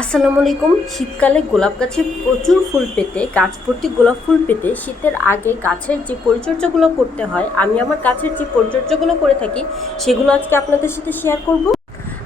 আসসালামু আলাইকুম। শীতকালে গোলাপ গাছে প্রচুর ফুল পেতে, গাছ ভর্তি গোলাপ ফুল পেতে শীতের আগে গাছের যে পরিচর্যাগুলো করতে হয়, আমি আমার গাছের যে পরিচর্যাগুলো করে থাকি, সেগুলো আজকে আপনাদের সাথে শেয়ার করব।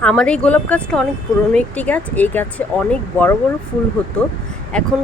আমার এই গোলাপ গাছটা অনেক পুরনো একটি গাছ, এই গাছে অনেক বড় বড় ফুল হতো। এখন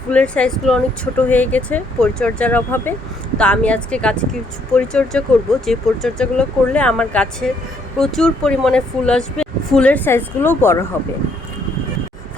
ফুলের সাইজগুলো অনেক ছোট হয়ে গেছে পরিচর্যার অভাবে। তো আমি আজকে গাছে কিছু পরিচর্যা করব, যে পরিচর্যাগুলো করলে আমার গাছে প্রচুর পরিমাণে ফুল আসবে, ফুলের সাইজগুলোও বড় হবে।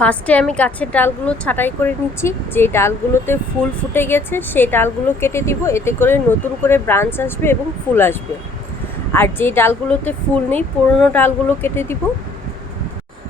ফার্স্টে আমি গাছের ডালগুলো ছাঁটাই করে নিচ্ছি। যে ডালগুলোতে ফুল ফুটে গেছে, সেই ডালগুলো কেটে দিব। এতে করে নতুন করে ব্রাঞ্চ আসবে এবং ফুল আসবে। আর যে ডালগুলোতে ফুল নেই, পুরনো ডালগুলো কেটে দিব।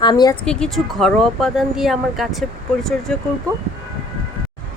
আমি আজকে কিছু ঘরোয়া উপাদান দিয়ে আমার গাছের পরিচর্যা করব।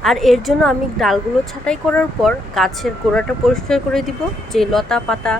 আর এর জন্য আমি ডালগুলো ছাঁটাই করার পর গাছের গোড়াটা পরিষ্কার করে দিব। যে লতা পাতা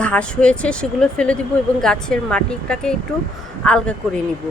ঘাস হয়েছে, সেগুলো ফেলে দিব এবং গাছের মাটিটাকে একটু আলগা করে নিব।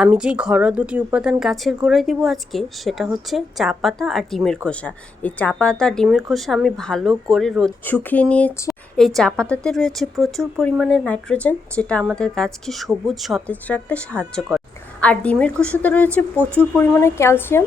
আমি যে ঘরোয়া দুটি উপাদান গাছের গোড়ায় দিব আজকে, সেটা হচ্ছে চা পাতা আর ডিমের খোসা। এই চা পাতা ডিমের খোসা আমি ভালো করে রোদ শুকিয়ে নিয়েছি। এই চা পাতাতে রয়েছে প্রচুর পরিমাণে নাইট্রোজেন, যেটা আমাদের গাছকে সবুজ, সতেজ রাখতে সাহায্য করে। আর ডিমের খোসাতে রয়েছে প্রচুর পরিমাণে ক্যালসিয়াম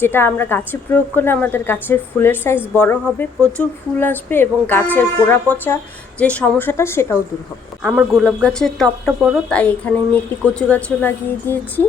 যেটা আমরা গাছে প্রয়োগ করলে আমাদের গাছের ফুলের সাইজ বড় হবে, প্রচুর ফুল আসবে এবং গাছের গোড়া পচা যে সমস্যাটা সেটাও দূর হবে। আমার গোলাপ গাছের টপটা বড়, তাই এখানে আমি একটি কচু গাছও লাগিয়ে দিয়েছি।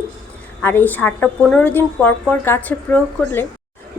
আর এই সারটা পনেরো দিন পর পর গাছে প্রয়োগ করলে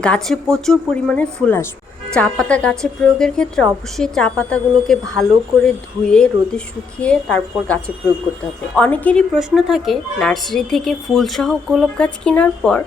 গাছে প্রচুর পরিমাণে ফুল আসবে। চা পাতা গাছে প্রয়োগের ক্ষেত্রে অবশ্যই চা পাতাগুলোকে ভালো করে ধুয়ে, রোদে শুকিয়ে তারপর গাছে প্রয়োগ করতে হবে। অনেকেরই প্রশ্ন থাকে, নার্সারি থেকে ফুলসহ গোলাপ গাছ কেনার পর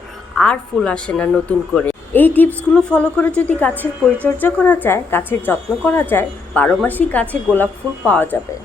আর ফুল আসে না নতুন করে। এই টিপসগুলো ফলো করে যদি গাছের পরিচর্যা করা যায়, গাছের যত্ন করা যায়, বারো মাসই গাছে গোলাপ ফুল পাওয়া যাবে।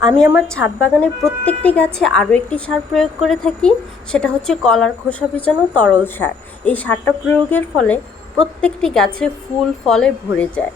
আমি আমার ছাদ বাগানের প্রত্যেকটি গাছে আরও একটি সার প্রয়োগ করে থাকি, সেটা হচ্ছে কলার খোসা ভেজানো তরল সার। এই সারটা প্রয়োগের ফলে প্রত্যেকটি গাছে ফুল, ফলে ভরে যায়।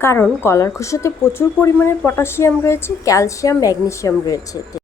কারণ কলার খোসাতে প্রচুর পরিমাণে পটাশিয়াম রয়েছে, ক্যালসিয়াম, ম্যাগনেসিয়াম রয়েছে।